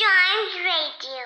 Radio.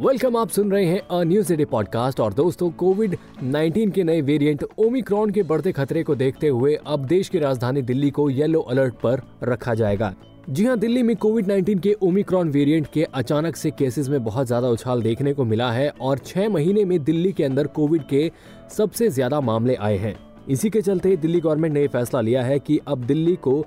Welcome आप सुन रहे हैं अ न्यूज़ डे पॉडकास्ट और दोस्तों कोविड 19 के नए वेरिएंट ओमिक्रॉन के बढ़ते खतरे को देखते हुए अब देश की राजधानी दिल्ली को येलो अलर्ट पर रखा जाएगा जी हाँ, दिल्ली में कोविड 19 के ओमिक्रॉन वेरिएंट के अचानक से केसेस में बहुत ज़्यादा उछाल देखने को मिला है और छह महीने में दिल्ली के अंदर कोविड के सबसे ज़्यादा मामले आए हैं इसी के चलते दिल्ली गवर्नमेंट ने फैसला लिया है कि अब दिल्ली को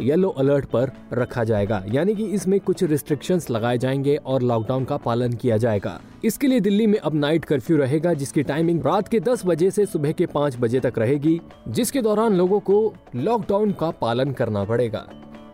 येलो अलर्ट पर रखा जाएगा, यानी कि इसमें कुछ रिस्ट्रिक्शंस लगाए जाएँगे और लॉकडाउन का पालन किया जाएगा। इसके लिए दिल्ली में अब नाइट कर्फ्यू रहेगा, जिसकी टाइमिंग रात के 10 बजे से सुबह के 5 बजे तक रहेगी, जिसके दौरान लोगों को लॉकडाउन का पालन करना पड़ेगा।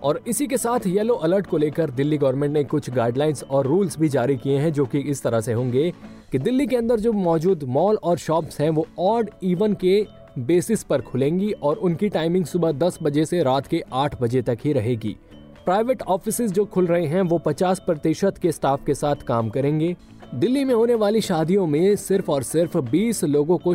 और इसी के साथ येलो अलर्ट को लेकर दिल्ली गवर्नमेंट ने कुछ गाइडलाइंस और रूल्स भी जारी किए हैं, जो कि इस तरह से होंगे कि दिल्ली के अंदर जो मौजूद मॉल और शॉप्स हैं, वो ऑड इवन के बेसिस पर खुलेंगी और उनकी टाइमिंग सुबह 10 बजे से रात के 8 बजे तक ही रहेगी। प्राइवेट ऑफ़िस जो खुल रहे हैं, वो 50 प्रतिशत के स्टाफ के साथ काम करेंगे। दिल्ली में होने वाली शादियों में सिर्फ़ और सिर्फ़ 20 लोगों को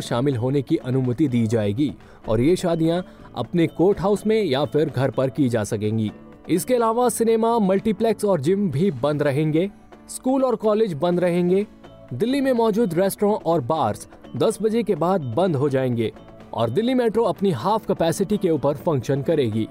शामिल होने की अनुमति दी जाएगी और ये शादियाँ अपने कोर्ट हाउस में या फिर घर पर की जा सकेंगी। इसके अलावा सिनेमा, मल्टीप्लेक्स और जिम भी बंद रहेंगे। स्कूल और कॉलेज बंद रहेंगे। दिल्ली में मौजूद रेस्टोरेंट और बार्स 10 बजे के बाद बंद हो जाएँगे। और दिल्ली मेट्रो अपनी हाफ़ कैपेसिटी के ऊपर फ़ंक्शन करेगी।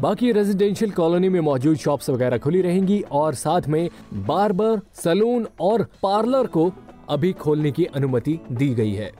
बाकी रेजिडेंशियल कॉलोनी में मौजूद शॉप्स वगैरह खुली रहेंगी और साथ में बार्बर सलून और पार्लर को अभी खोलने की अनुमति दी गई है।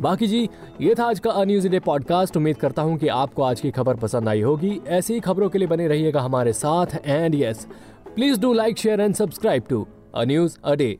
बाकी जी, ये था आज का अन्यूज डे पॉडकास्ट उम्मीद करता हूँ कि आपको आज की खबर पसंद आई होगी। ऐसी ही खबरों के लिए बने रहिएगा हमारे साथ। And yes please do like share and subscribe to uh news a day